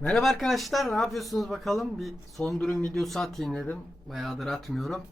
Merhaba arkadaşlar, ne yapıyorsunuz bakalım? Bir son durum videosu atayım dedim. Bayağıdır atmıyorum.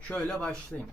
Şöyle başlayayım.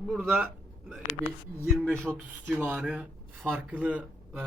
Burada böyle bir 25-30 civarı farklı eee,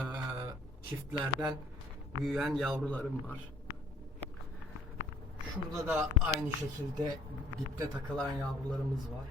çiftlerden büyüyen yavrularım var. Şurada da aynı şekilde dipte takılan yavrularımız var.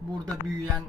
Burada büyüyen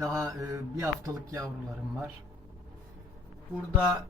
daha eee, bir haftalık yavrularım var. Burada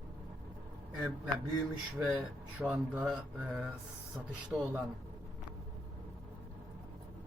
e, büyümüş ve şu anda e, satışta olan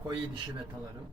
koyu dişi betalarım.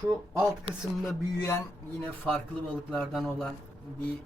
Şu alt kısımda büyüyen yine farklı balıklardan olan bir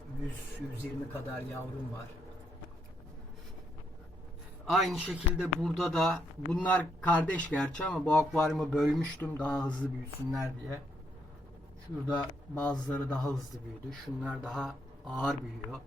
100-120 kadar yavrum var. Aynı şekilde burada da bunlar kardeş gerçi ama bu akvaryumu bölmüştüm daha hızlı büyüsünler diye. Şurada bazıları daha hızlı büyüdü. Şunlar daha ağır büyüyor.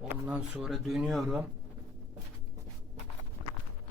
Ondan sonra dönüyorum.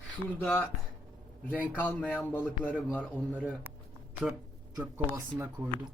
Şurada renk almayan balıklarım var. Onları çöp çöp kovasına koydum.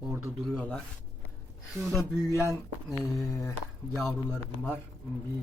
Orada duruyorlar. Şurada büyüyen eee yavrularım var. Bir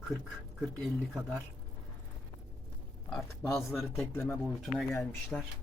40 40 50 kadar. Artık bazıları tekleme boyutuna gelmişler.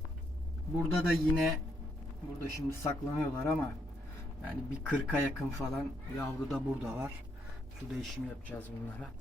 Burada da yine burada şimdi saklanıyorlar ama yani bir 40'a yakın falan yavru da burada var. Su değişimi yapacağız bunlara.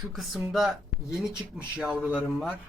Şu kısımda yeni çıkmış yavrularım var.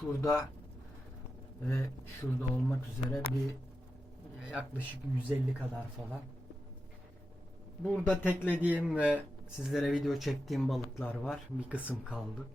Şurada ve şurada olmak üzere bir yaklaşık 150 kadar falan. Burada teklediğim ve sizlere video çektiğim balıklar var. Bir kısım kaldı.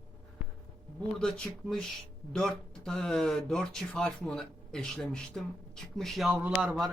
Burada çıkmış 4 4 çift harf mı eşlemiştim. Çıkmış yavrular var.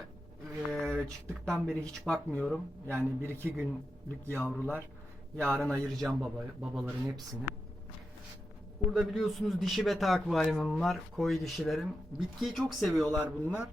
Ee, çıktıktan beri hiç bakmıyorum. Yani 1-2 günlük yavrular. Yarın ayıracağım baba, babaların hepsini. Burada biliyorsunuz dişi beta akvaryumum var. Koyu dişilerim. Bitkiyi çok seviyorlar bunlar.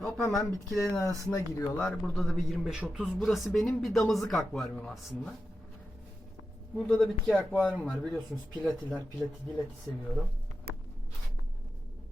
Hop hemen bitkilerin arasına giriyorlar. Burada da bir 25-30. Burası benim bir damızlık akvaryumum aslında. Burada da bitki akvaryum var. Biliyorsunuz platiler, platidilati seviyorum.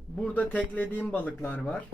Burada teklediğim balıklar var.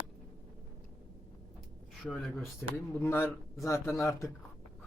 Şöyle göstereyim. Bunlar zaten artık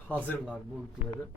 hazırlar boyutları.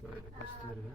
Şöyle göstereyim.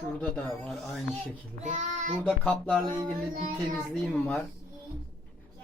Şurada da var aynı şekilde. Burada kaplarla ilgili bir temizliğim var.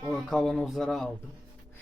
O kavanozlara aldım.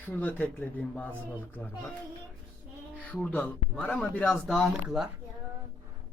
Şurada teklediğim bazı balıklar var. Şurada var ama biraz dağınıklar.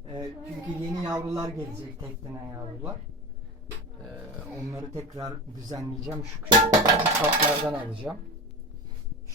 Ee, çünkü yeni yavrular gelecek, teklenen yavrular. Ee, onları tekrar düzenleyeceğim. Şu küçük kaplardan alacağım.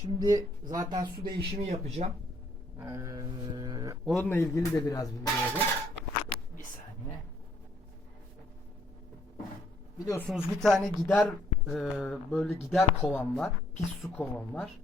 Şimdi zaten su değişimi yapacağım. Ee, onunla ilgili de biraz bilgi vereyim. Bir saniye. Biliyorsunuz bir tane gider e, böyle gider kovam var. Pis su kovam var.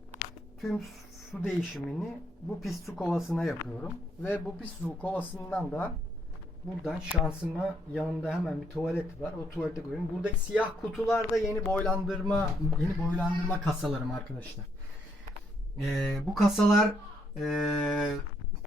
Tüm su değişimini bu pis su kovasına yapıyorum. Ve bu pis su kovasından da buradan şansıma yanımda hemen bir tuvalet var. O tuvalete koyuyorum. Buradaki siyah kutularda yeni boylandırma yeni boylandırma kasalarım arkadaşlar. Ee, bu kasalar ee,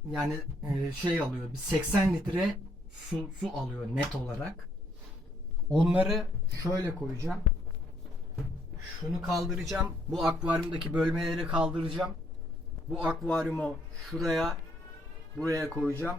yani ee, şey alıyor. Bir 80 litre su su alıyor net olarak. Onları şöyle koyacağım. Şunu kaldıracağım. Bu akvaryumdaki bölmeleri kaldıracağım. Bu akvaryumu şuraya buraya koyacağım.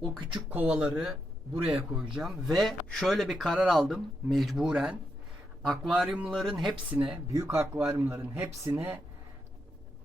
O küçük kovaları buraya koyacağım ve şöyle bir karar aldım mecburen. Akvaryumların hepsine, büyük akvaryumların hepsine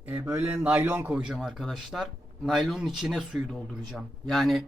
e, böyle naylon koyacağım arkadaşlar. Naylonun içine suyu dolduracağım. Yani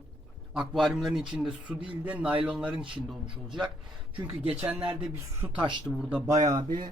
akvaryumların içinde su değil de naylonların içinde olmuş olacak. Çünkü geçenlerde bir su taştı burada bayağı bir e,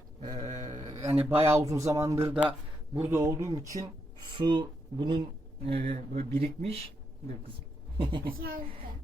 yani bayağı uzun zamandır da burada olduğum için su bunun e, böyle birikmiş. Dur kızım.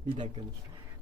bir dakika dur.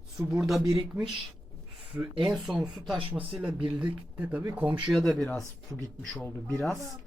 Su burada birikmiş. Su, en son su taşmasıyla birlikte tabii komşuya da biraz su gitmiş oldu biraz.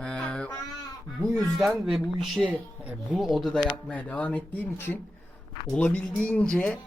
Ee, bu yüzden ve bu işi e, bu odada yapmaya devam ettiğim için olabildiğince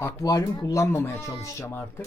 akvaryum kullanmamaya çalışacağım artık.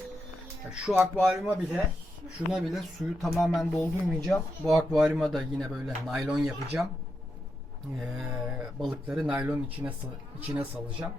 Şu akvaryuma bile şuna bile suyu tamamen doldurmayacağım. Bu akvaryuma da yine böyle naylon yapacağım. Ee, balıkları naylon içine içine salacağım.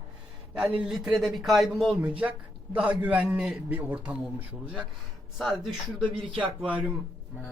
Yani litrede bir kaybım olmayacak. Daha güvenli bir ortam olmuş olacak. Sadece şurada bir iki akvaryum e,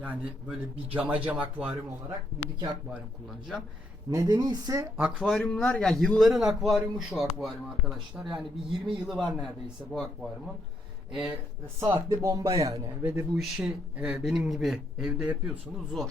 yani böyle bir cama cam akvaryum olarak bir iki akvaryum kullanacağım. Nedeni ise akvaryumlar ya yılların akvaryumu şu akvaryum arkadaşlar. Yani bir 20 yılı var neredeyse bu akvaryumun. E, saatli bomba yani ve de bu işi e, benim gibi evde yapıyorsanız zor.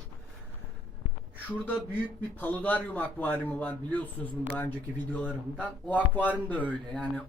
Şurada büyük bir paludaryum akvaryumu var biliyorsunuz bunu daha önceki videolarımdan. O akvaryum da öyle yani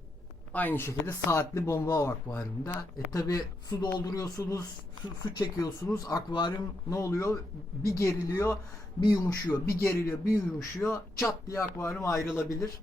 aynı şekilde saatli bomba akvaryumda. E tabi su dolduruyorsunuz, su, su çekiyorsunuz. Akvaryum ne oluyor? Bir geriliyor, bir yumuşuyor, bir geriliyor, bir yumuşuyor. Çat diye akvaryum ayrılabilir.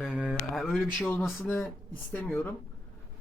Ee, öyle bir şey olmasını istemiyorum.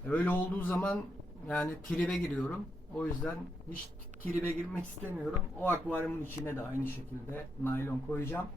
Öyle olduğu zaman yani tribe giriyorum. O yüzden hiç tribe girmek istemiyorum. O akvaryumun içine de aynı şekilde naylon koyacağım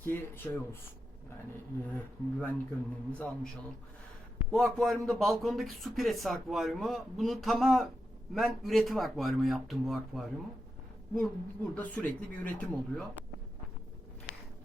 ki şey olsun. Yani e, güvenlik önlemimizi almış olalım. Bu akvaryumda balkondaki su piresi akvaryumu. Bunu tamamen üretim akvaryumu yaptım bu akvaryumu. Bur- burada sürekli bir üretim oluyor.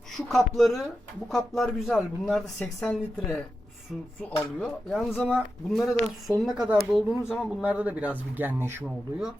Şu kapları, bu kaplar güzel. Bunlar da 80 litre su, su alıyor. Yalnız ama bunları da sonuna kadar dolduğunuz zaman bunlarda da biraz bir genleşme oluyor.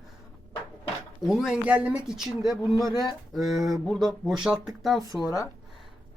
Onu engellemek için de bunları e, burada boşalttıktan sonra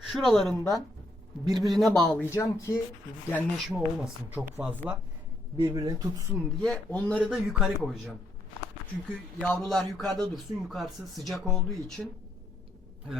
şuralarından birbirine bağlayacağım ki genleşme olmasın çok fazla. Birbirini tutsun diye onları da yukarı koyacağım. Çünkü yavrular yukarıda dursun. Yukarısı sıcak olduğu için e,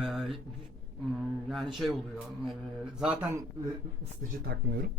hmm, yani şey oluyor. e, zaten e, ısıtıcı takmıyorum.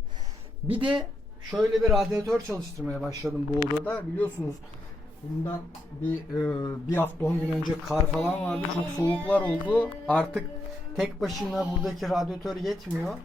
Bir de şöyle bir radyatör çalıştırmaya başladım bu odada. Biliyorsunuz bundan bir e, bir hafta 10 gün önce kar falan vardı. Çok soğuklar oldu. Artık tek başına buradaki radyatör yetmiyor.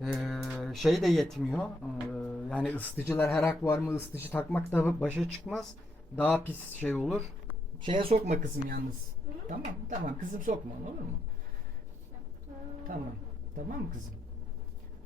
Ee, şey de yetmiyor. Ee, yani ısıtıcılar her akvaryuma ısıtıcı takmak da başa çıkmaz. Daha pis şey olur. Şeye sokma kızım yalnız. Tamam tamam kızım sokma olur mu? Tamam. Tamam mı kızım?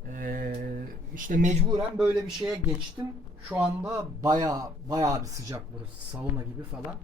Ee, işte mecburen böyle bir şeye geçtim. Şu anda baya baya bir sıcak burası. Sauna gibi falan.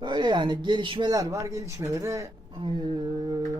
Böyle yani gelişmeler var. Gelişmelere eee,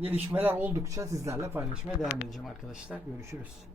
gelişmeler oldukça sizlerle paylaşmaya devam edeceğim arkadaşlar. Görüşürüz.